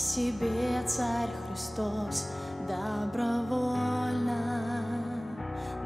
себе Царь Христос добровольно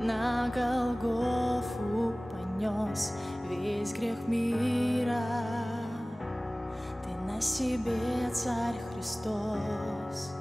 на Голгофу понес весь грех мира. Ты на себе Царь Христос.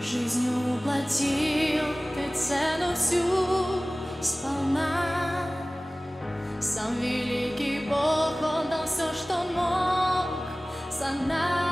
Жизнью уплатил ты цену всю сполна. Сам великий Бог, Он дал все, что мог за нас.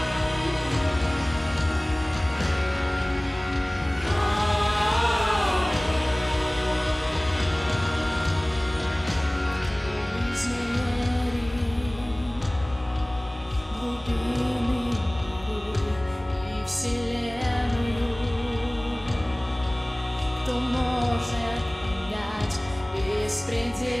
Кто может понять беспредельный?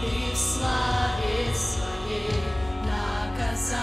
Ты в славе своей наказания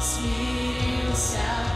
смирился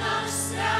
us now.